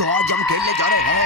तो आज हम खेलने जा रहे हैं।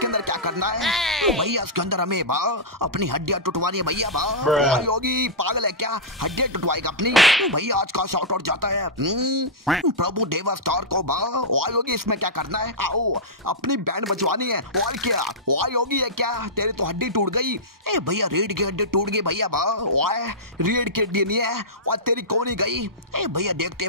इसके अंदर क्या करना है? ओ भैया इसके अंदर हमें बा अपनी हड्डियाँ टुटवानी है भैया बा। योगी पागल है क्या? हड्डियाँ टुटवाएगा अपनी? ओ भैया आज का शॉट आउट जाता है। हम्म, प्रभु देवा स्टार को बा। और योगी इसमें क्या करना है? आओ अपनी बैंड बचवानी है। और क्या? और योगी है क्या? तेरी तो हड्डी टूट गई। ए भैया रीढ़ की हड्डी टूट गई भैया बा। वाह रीढ़ की हड्डी नहीं है। और तेरी कौन ही गई। ए भैया देखते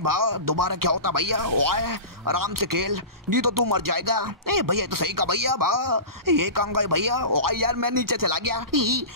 बा दोबारा क्या होता भैया? वाह आराम से खेल। नहीं तो तू मर जाएगा। ए भैया तो सही का भैया बा। ये काम गए भैया? वाह यार मैं नीचे चला गया।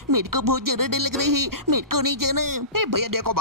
मेरे को बहुत ज़्यादा डर लग रही है। मेरे को नहीं जाना। भैया देखो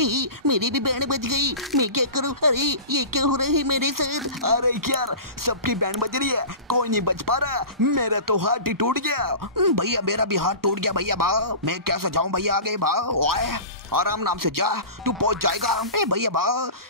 ई, मेरी भी बैंड बज गई। मैं क्या करूँ? अरे ये क्या हो रहा है मेरे साथ अरे यार सबकी बैंड बज रही है। कोई नहीं बच पा रहा। मेरा तो हाथ ही टूट गया। हम्म, भैया मेरा भी हाथ टूट गया भैया बा। मैं कैसे जाऊँ भैया आगे वाह आराम नाम से जा तू पहुँच जाएगा। ए भैया बा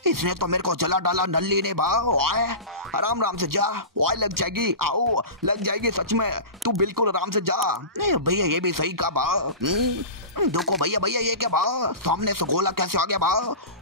इसने तो मेरे को जला डाला नल्ली ने बा वाह आराम आराम से जा वाह लग जाएगी आओ लग जाएगी सच में तू बिल्कुल आराम से जा। ए भैया ये भी सही का बा। हम्म, देखो भैया भैया ये क्या बा? सामने से गोला कैसे आ गया बा?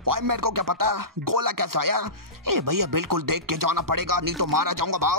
वाह मेरे को क्या पता गोला कैसे आया? ए भैया बिल्कुल देख के जाना पड़ेगा नहीं तो मारा जाऊँगा बा।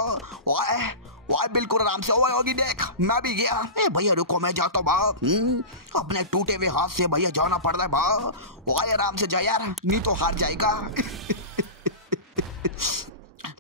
वाह वाह बिल्कुल आराम से ओए होगी देख मैं भी गया। ए भैया रुको मैं जाता हूँ बा हम्म, अपने टूटे हुए हाथ से भैया जाना पड़ रहा है बा वाह आराम से जा यार नहीं तो हार जाएगा।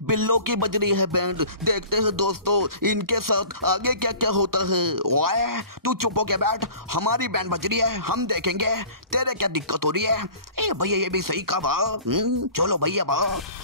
बिल्लो की बज रही है बैंड। देखते हैं दोस्तों इनके साथ आगे क्या क्या होता है। वाह तू चुप होके बैठ। हमारी बैंड बज रही है हम देखेंगे। तेरे क्या दिक्कत हो रही है? ए भैया ये भी सही कहा। बा हम्म, चलो भैया बा।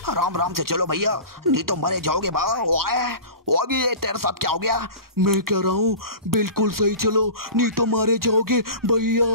आराम आराम से चलो भैया। नहीं तो मरे जाओगे बा। वाह होगी ये तेरे साथ क्या हो गया? मैं कह रहा हूँ बिल्कुल सही चलो। नहीं तो मारे जाओगे भैया।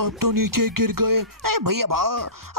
आप तो नीचे गिर गए। भैया बा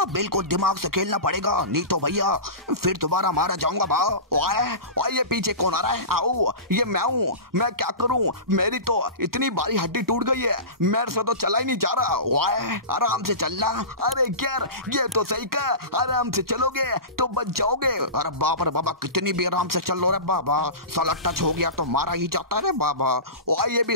अब बिल्कुल दिमाग से खेलना पड़ेगा। नहीं तो भैया फिर दोबारा मारा जाऊँगा वाह ये पीछे कौन आ रहा है? आओ ये मैं हूँ मैं क्या करूँ? मेरी तो इतनी बारी हड्डी टूट गई है मेरे से तो चला ही नहीं जा रहा। वाह आराम से चलना। अरे यार ये तो सही का आराम से चलोगे तो बच जाओगे। अरे बाप रे बाबा कितनी भी आराम से चल लो रे बाबा। साला टच हो गया तो मारा ही जाता रे बाबा। वाह ये भी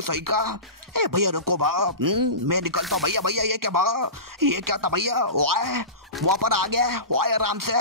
सही का ए भैया रुको बा। हम्म, मैं निकलता हूँ। भैया भैया ये क्या बा? ये क्या था भैया? वाह वहाँ पर आ गया वाह आराम से।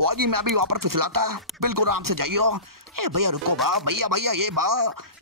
वाह जी, मैं भी वहाँ पर फिसलाता। बिल्कुल आराम से जाइयो। ए भैया रुको बा भैया भैया ये बा।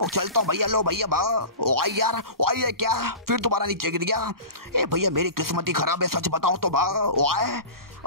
ओ चलता हूँ भैया लो भैया बा। वाह यार वाह ये क्या? फिर दोबारा नीचे गिर गया। ए भैया मेरी किस्मत ही खराब है सच बताऊँ तो बा। वाह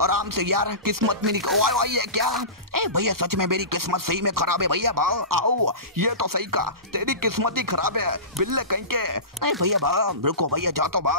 आराम से यार किस्मत में निकल वाह ये क्या? ए भैया सच में मेरी किस्मत सही में खराब है भैया बा। आओ ये तो सही का तेरी किस्मत ही खराब है बिल्ले कहीं के ए भैया बा रुको भैया जाता बा।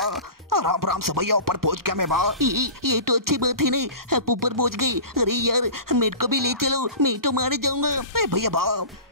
आराम आराम से भैया ऊपर पहुँच गया मैं बा। ये ये तो अच्छी बात है ना आप ऊपर पहुँच गई अरे यार मेरे को भी ले चलो मैं तो मारे जाऊँगा। भैया बा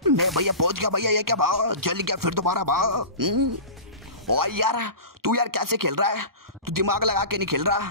मैं भैया पहुँच गया भैया ये क्या बा जल गया फिर दोबारा बा। हम्म। ओए यार तू यार कैसे खेल रहा है? तू दिमाग लगा के नहीं खेल रहा?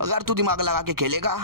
अगर तू दिमाग लगा के खेलेगा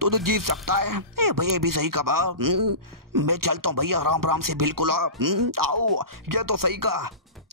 तो तू जीत सकता है। ए भैया भी सही का बा। हम्म। मैं चलता हूँ भैया आराम आराम से बिल्कुल हम्म, आओ ये तो सही का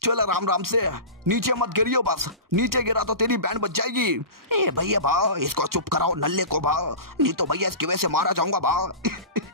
चल आराम आराम से नीचे मत गिरियो बस। नीचे गिरा तो तेरी बैंड बच जाएगी। ए भैया बा इसको चुप कराओ नल्ले को बा। नहीं तो भैया इसकी वजह से मारा जाऊँगा बा।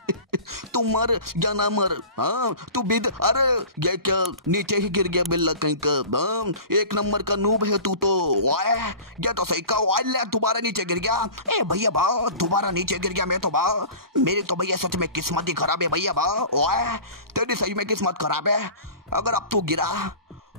तू मर या ना मर हाँ तू बिद अरे ये क्या नीचे ही गिर गया बिल्ला कहीं का हाँ, एक नंबर का नूब है तू तो वाह ये तो सही का वाह ले दोबारा नीचे गिर गया। ए भैया बा दोबारा नीचे गिर गया मैं तो बा मेरी तो भैया सच में किस्मत ही खराब है भैया बा वाह तेरी सही में किस्मत खराब है। अगर अब तू गिरा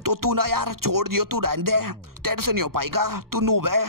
तो तू ना यार छोड़ दियो तू रहने दे तेरे से नहीं हो पाएगा तू नूब है।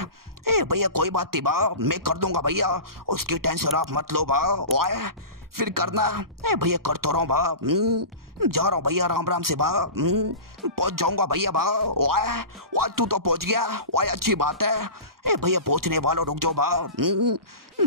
ए भैया कोई बात नहीं बा मैं कर दूँगा भैया उसकी टेंशन आप मत लो बा वाह फिर करना। ए भैया कर तो रहा हूँ बा। हम्म, जा रहा हूँ भैया राम राम से बा। हम्म, पहुँच जाऊँगा भैया बा। वाह वाह तू तो पहुँच गया। वाह अच्छी बात है। ए भैया पहुँचने वालों रुक जाओ बा। हम्म,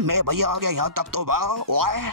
मैं भैया आ गया यहाँ तक तो बा। वाह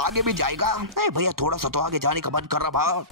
आगे भी जाएगा। ए भैया थोड़ा सा तो आगे जाने का मन कर रहा बा।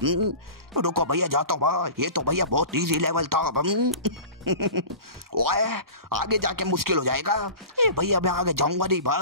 रुको भैया जाता हूँ बा। ये तो भैया बहुत इजी लेवल था। वाह आगे जाके मुश्किल हो जाएगा। ए भैया मैं आगे जाऊँगा नहीं बा।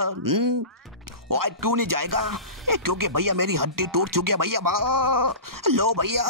वाह क्यों नहीं जाएगा? क्योंकि भैया मेरी हड्डी टूट चुकी है भैया बा। लो भैया।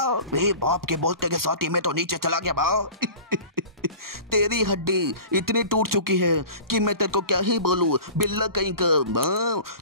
बाप के बोलते के साथ ही मैं तो नीचे चला गया बा। तेरी हड्डी इतनी टूट चुकी है कि मैं तेरे को क्या ही बोलूँ? बिल्ला कहीं का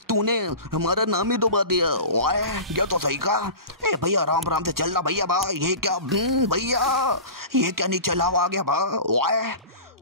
तूने हमारा नाम ही डुबा दिया। वाह ये तो सही का ए भैया राम राम से चलना भैया बा। ये क्या हम्म, भैया। ये क्या नीचे लावा आ गया बा। वाह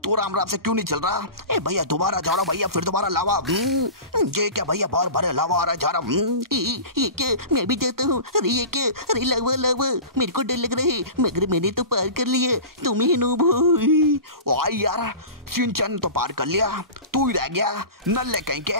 तू राम राम से क्यों नहीं चल रहा? ए भैया दोबारा जा रहा भैया फिर दोबारा लावा। हम्म, ये क्या भैया बार बार लावा आ रहा जा रहा हम्म। ये, क्या? मैं भी जाता हूँ। अरे ये क्या? अरे लावा लावा मेरे को डर लग रहा है मगर मैंने तो पार कर लिया तुम ही नूब हो। वाह यार सिंचन तो पार कर लिया। तू ही रह गया नल्ले कहीं के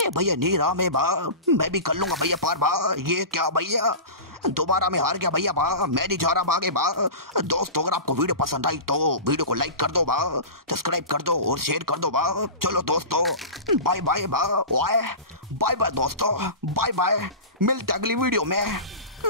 ए भैया नहीं रहा मैं बा मैं भी कर लूँगा भैया पार बा ये क्या भैया? दोबारा मैं हार गया भैया, बा। मैं नहीं जा रहा बागे बा। दोस्तों, अगर आपको वीडियो पसंद आई तो वीडियो को लाइक कर दो, बा। सब्सक्राइब कर दो और शेयर कर दो, बा। चलो दोस्तों, बाय बाय, बा। वाह बाय बाय दोस्तों। Bye bye. मिलते अगली वीडियो में।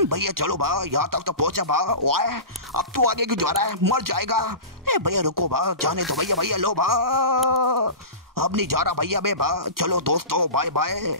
भैया, चलो, बा। यहाँ तक तो पहुँचा, बा। वाह अब तू आगे क्यों जा रहा है? मर जाएगा। भैया, रुको, बा। जाने तो भैया भैया, लो, बा। अब नहीं जा रहा, भैया, बे, बा। चलो दोस्तों, बाय बाय।